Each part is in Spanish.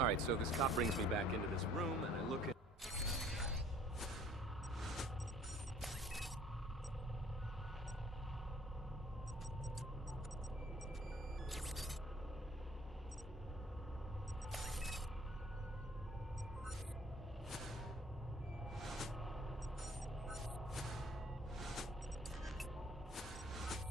All right, so this cop brings me back into this room, and I look at.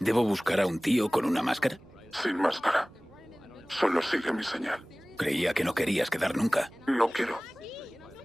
¿Debo buscar a un tío con una máscara? Sin máscara. Solo sigue mi señal. Creía que no querías quedar nunca. No quiero.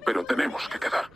Pero tenemos que quedar.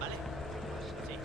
Vale. Sí.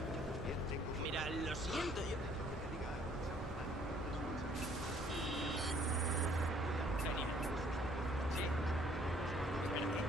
Mira, lo siento, yo... Espérate.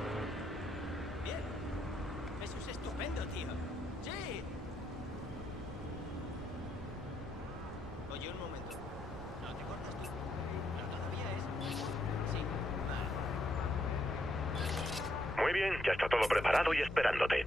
Bien. Eso es estupendo, tío. Sí. Oye, un momento. No te cortas tú. No, todavía es... Sí. Muy bien, ya está todo preparado y esperándote.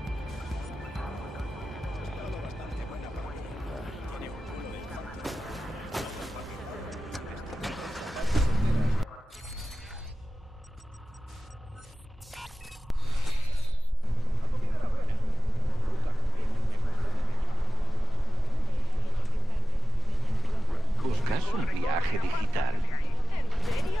Buscas un viaje digital. ¿En serio?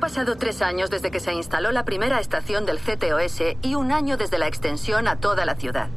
Pasado tres años desde que se instaló la primera estación del CTOS y un año desde la extensión a toda la ciudad.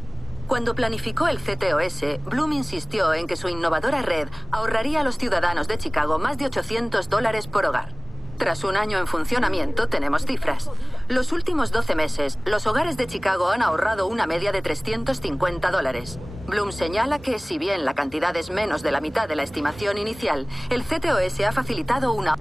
Cuando planificó el CTOS, Bloom insistió en que su innovadora red ahorraría a los ciudadanos de Chicago más de 800 dólares por hogar. Tras un año en funcionamiento, tenemos cifras. Los últimos 12 meses, los hogares de Chicago han ahorrado una media de 350 dólares. Bloom señala que, si bien la cantidad es menos de la mitad de la estimación inicial, el CTOS ha facilitado una...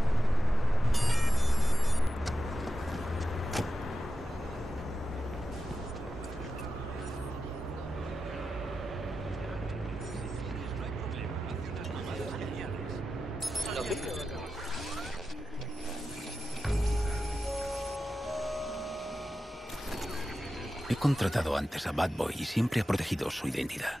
contratado antes a Bad Boy y siempre ha protegido su identidad.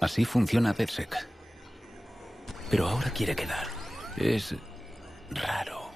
Así funciona DedSec. Pero ahora quiere quedar. Es raro.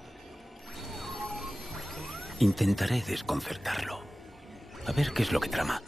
Intentaré desconcertarlo. A ver qué es lo que trama.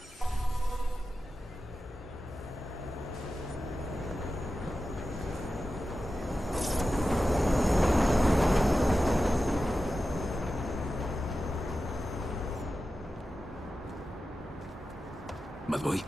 Bad Boy.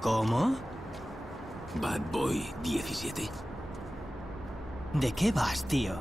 ¿Cómo? Bad Boy 17. ¿De qué vas, tío?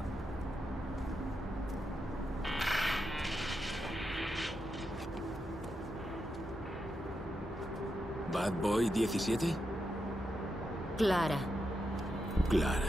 Bad Boy 17. Clara. Clara.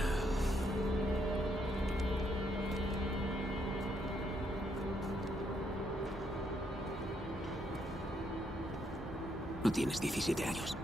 No tienes 17 años.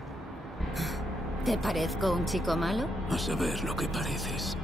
¿Te parezco un chico malo? A saber lo que pareces.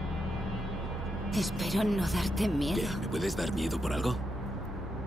Espero no darte miedo. ¿Qué? ¿Me puedes dar miedo por algo?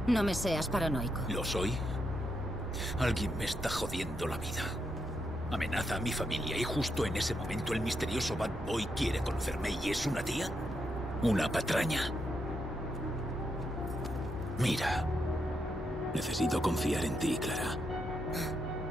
No me seas paranoico. ¿Lo soy? Alguien me está jodiendo la vida. Amenaza a mi familia y justo en ese momento el misterioso Bad Boy quiere conocerme y es una tía. Una patraña. Mira. Necesito confiar en ti, Clara.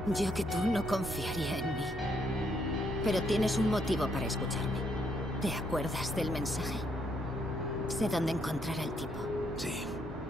Yo que tú no confiaría en mí. Pero tienes un motivo para escucharme. ¿Te acuerdas del mensaje? Sé dónde encontrar al tipo. Sí,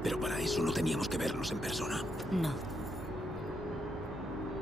pero para eso no teníamos que vernos en persona. No.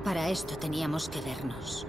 Para esto teníamos que vernos.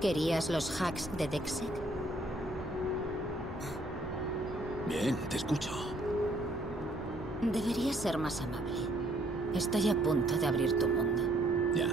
¿Querías los hacks de Dexec? Bien, te escucho. Deberías ser más amable. Estoy a punto de abrir tu mundo. Ya.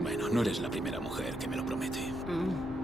Bueno, no eres la primera mujer que me lo promete. Mm.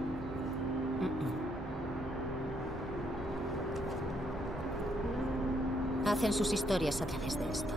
Hacen sus historias a través de esto.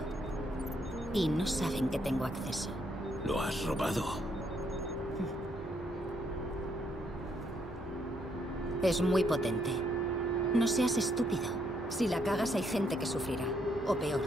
Y no saben que tengo acceso. ¿Lo has robado? Es muy potente. No seas estúpido. Si la cagas hay gente que sufrirá. O peor.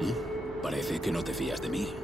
¿Mm? Parece que no te fías de mí.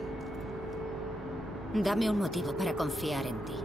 Dame un motivo para confiar en ti.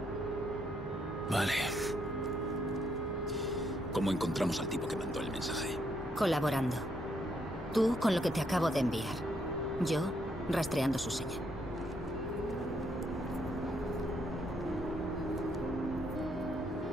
Vale. ¿Cómo encontramos al tipo que mandó el mensaje? Colaborando. Tú con lo que te acabo de enviar. Yo rastreando su señal.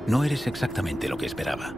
No eres exactamente lo que esperaba.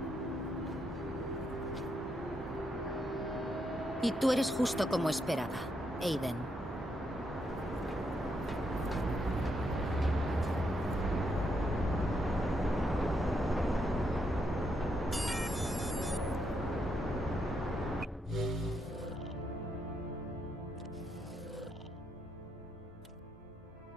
Y tú eres justo como esperaba, Aiden.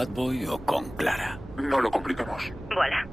Bad Boy o con Clara? No lo compliquemos. Voilà.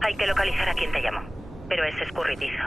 Hay que localizar a quien te llamó, pero es escurridizo.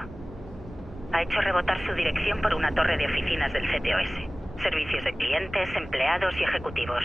Ha hecho rebotar su dirección por una torre de oficinas del CTOS. Servicios de clientes, empleados y ejecutivos.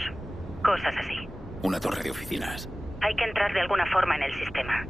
Cosas así. Una torre de oficinas. Hay que entrar de alguna forma en el sistema.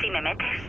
Si me metes,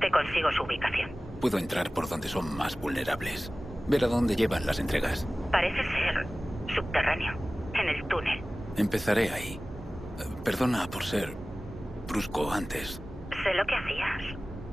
te consigo su ubicación. Puedo entrar por donde son más vulnerables. Ver a dónde llevan las entregas. Parece ser subterráneo, en el túnel. Empezaré ahí. Perdona por ser brusco antes. Sé lo que hacías.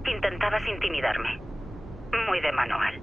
Intentabas intimidarme. Muy de manual.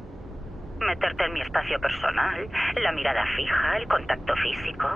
Meterte en mi espacio personal, la mirada fija, el contacto físico.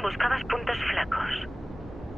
Buscabas puntos flacos.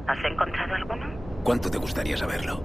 ¿Has encontrado alguno? ¿Cuánto te gustaría saberlo?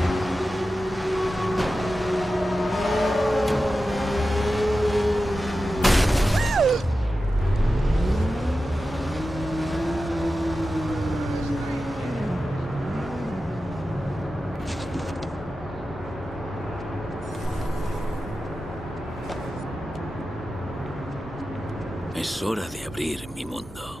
Es hora de abrir mi mundo.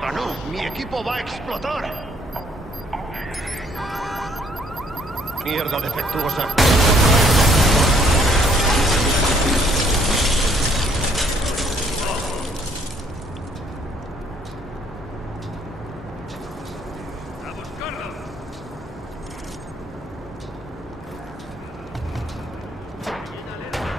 ¡Mierda, no! ¡Mi equipo va a explotar! ¡Mierda defectuosa!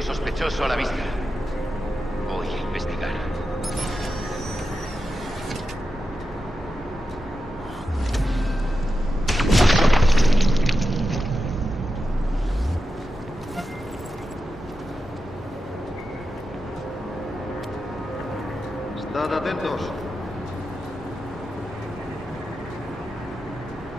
Sospechoso a la vista.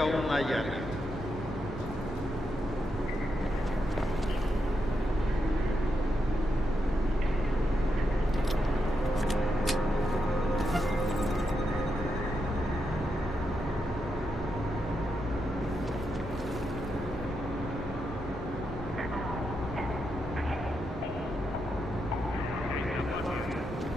Puede que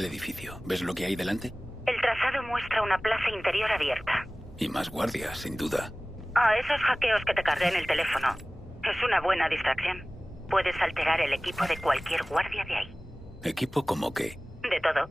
el edificio. ¿Ves lo que hay delante? El trazado muestra una plaza interior abierta. Y más guardias, sin duda. Ah, esos hackeos que te cargué en el teléfono. Es una buena distracción. Puedes alterar el equipo de cualquier guardia de ahí. ¿Equipo como qué? De todo.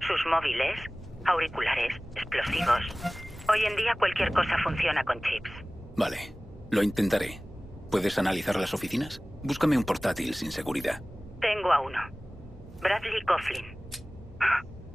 Sus móviles, auriculares, explosivos. Hoy en día cualquier cosa funciona con chips. Vale, lo intentaré. ¿Puedes analizar las oficinas? Búscame un portátil sin seguridad. Tengo a uno. Bradley Coughlin.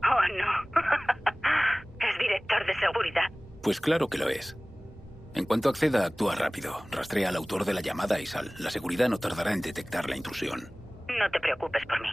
Oh, no. ¿Es director de seguridad? Pues claro que lo es. En cuanto acceda, actúa rápido. Rastrea al autor de la llamada y sal. La seguridad no tardará en detectar la intrusión. No te preocupes por mí.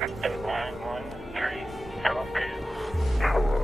Nine one three Hello.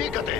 ¡Identifícate!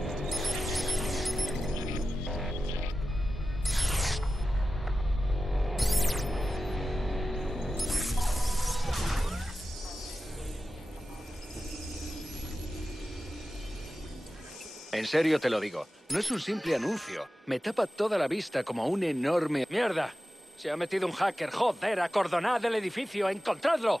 En serio te lo digo. No es un simple anuncio. Me tapa toda la vista como un enorme... ¡Mierda! Se ha metido un hacker. ¡Joder! ¡Acordonad el edificio! ¡Encontradlo!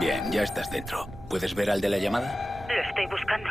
Bien, ya estás dentro. ¿Puedes ver al de la llamada? Lo estoy buscando.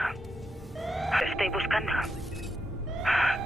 Lo estoy buscando.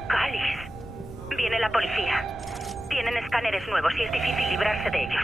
Calis. Viene la policía. Tienen escáneres nuevos y es difícil librarse de ellos.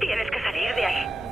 Tienes que salir de ahí.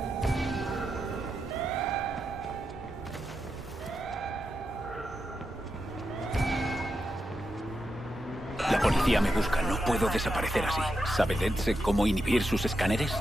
Policía me busca. No puedo desaparecer así. ¿Sabe Detze cómo inhibir sus escáneres?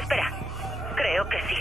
Espera. Creo que sí.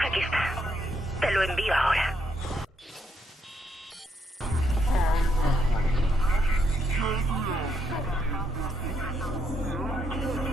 Aquí está. Te lo envío ahora.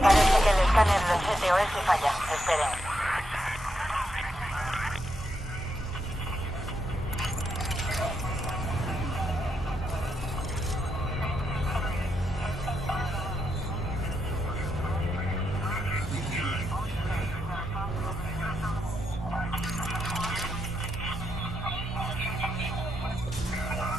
Parece que el escáner del CTOS falla. Esperen.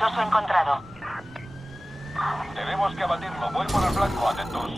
Sospechoso encontrado. Tenemos que abatirlo. Voy por el flanco. Atentos.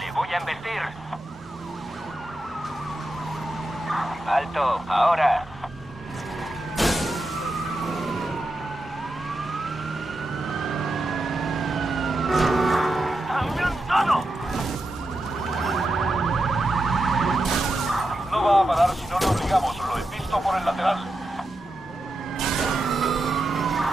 Le voy a embestir. Alto, ahora.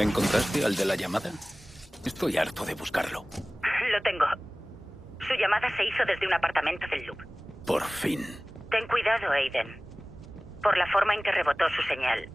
¿Ya encontraste al de la llamada? Estoy harto de buscarlo. Lo tengo. Su llamada se hizo desde un apartamento del Loop. Por fin. Ten cuidado, Aiden. Por la forma en que rebotó su señal.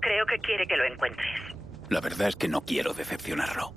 Creo que quiere que lo encuentres. La verdad es que no quiero decepcionarlo.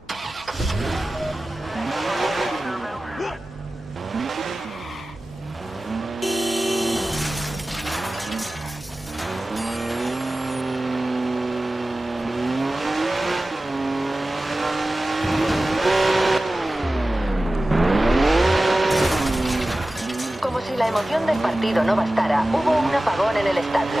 No bastara, hubo un apagón en el estadio.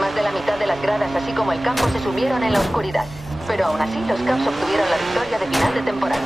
Más de la mitad de las gradas, así como el campo, se sumieron en la oscuridad. Pero aún así, los Cavs obtuvieron la victoria de final de temporada.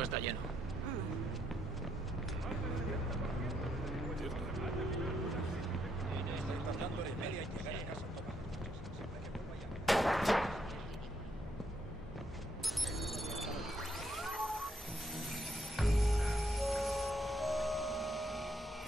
Está lleno.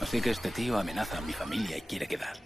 Así que este tío amenaza a mi familia y quiere quedar.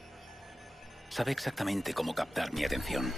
Sabe exactamente cómo captar mi atención.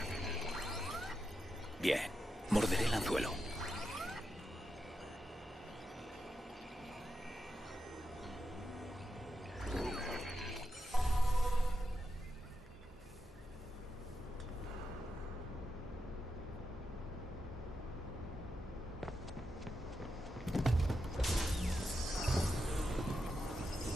Bien, morderé el anzuelo.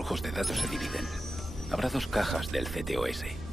Flujos de datos se dividen. Habrá dos cajas del CTOS.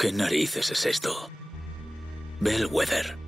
¿Qué narices es esto? Bellwether.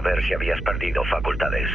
Ver si habías perdido facultades.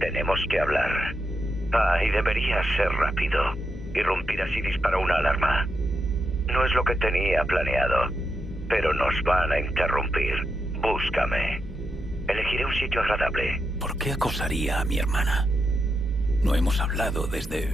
Tenemos que hablar. Ah, y deberías ser rápido. Irrumpir así dispara una alarma. No es lo que tenía planeado, pero nos van a interrumpir. Búscame. Elegiré un sitio agradable. ¿Por qué acosaría a mi hermana? No hemos hablado desde...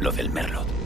lo del Merlot.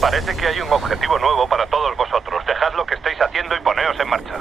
Parece que hay un objetivo nuevo para todos vosotros. Dejad lo que estáis haciendo y poneos en marcha.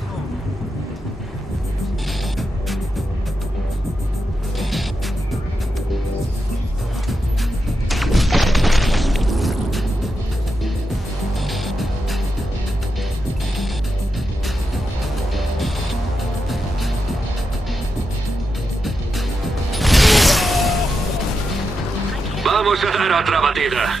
Dar otra batida.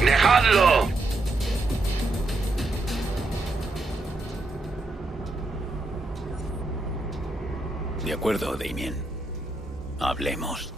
¡Dejadlo! De acuerdo, Damien. Hablemos.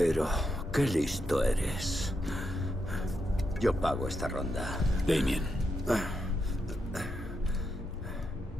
Pero, qué listo eres. Yo pago esta ronda. Damien.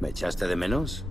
¿Me echaste de menos?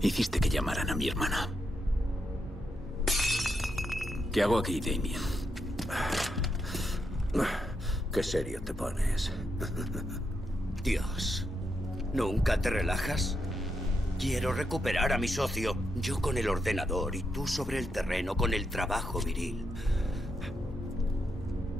Hiciste que llamaran a mi hermana. ¿Qué hago aquí, Damien? Qué serio te pones. Dios, ¿nunca te relajas? Quiero recuperar a mi socio. Yo con el ordenador y tú sobre el terreno con el trabajo viril.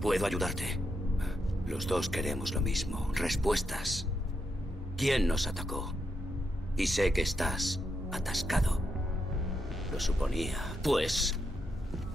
Puedo ayudarte. Los dos queremos lo mismo. Respuestas. ¿Quién nos atacó? Y sé que estás atascado. Lo suponía. Pues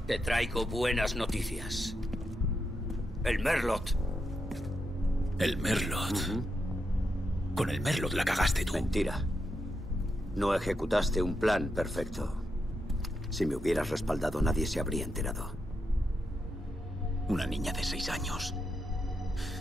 te traigo buenas noticias. El Merlot. ¿El Merlot? Con el Merlot la cagaste tú. Mentira. No ejecutaste un plan perfecto. Si me hubieras respaldado, nadie se habría enterado. Una niña de seis años.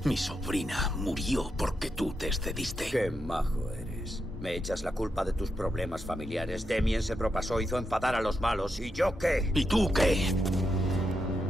Mi sobrina murió porque tú te excediste. Qué majo eres. Me echas la culpa de tus problemas familiares. Demien se propasó, hizo enfadar a los malos. ¿Y yo qué? ¿Y tú qué?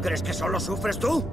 ¿Crees que solo sufres tú?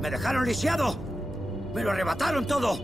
¡Me dejaron lisiado! ¡Me lo arrebataron todo!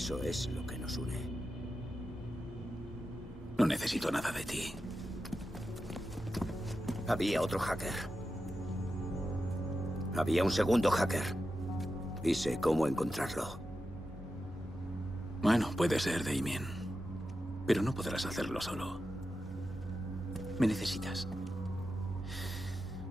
Eso es lo que nos une. No necesito nada de ti. Había otro hacker. Había un segundo hacker. Y sé cómo encontrarlo. Bueno, puede ser, Damien. Pero no podrás hacerlo solo. Me necesitas.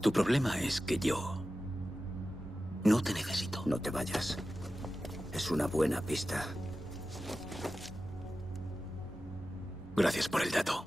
Tu problema es que yo no te necesito. No te vayas. Es una buena pista. Gracias por el dato.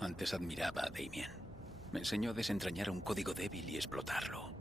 Antes admiraba a Damien. Me enseñó a desentrañar un código débil y explotarlo.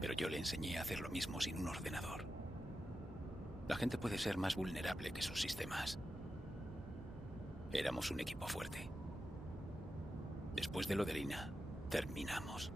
Pero yo le enseñé a hacer lo mismo sin un ordenador. La gente puede ser más vulnerable que sus sistemas. Éramos un equipo fuerte. Después de lo de Lina, terminamos.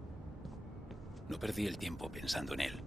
No perdí el tiempo pensando en él.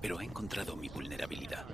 Pero he encontrado mi vulnerabilidad.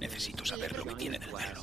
Necesito saber lo que tiene del perro.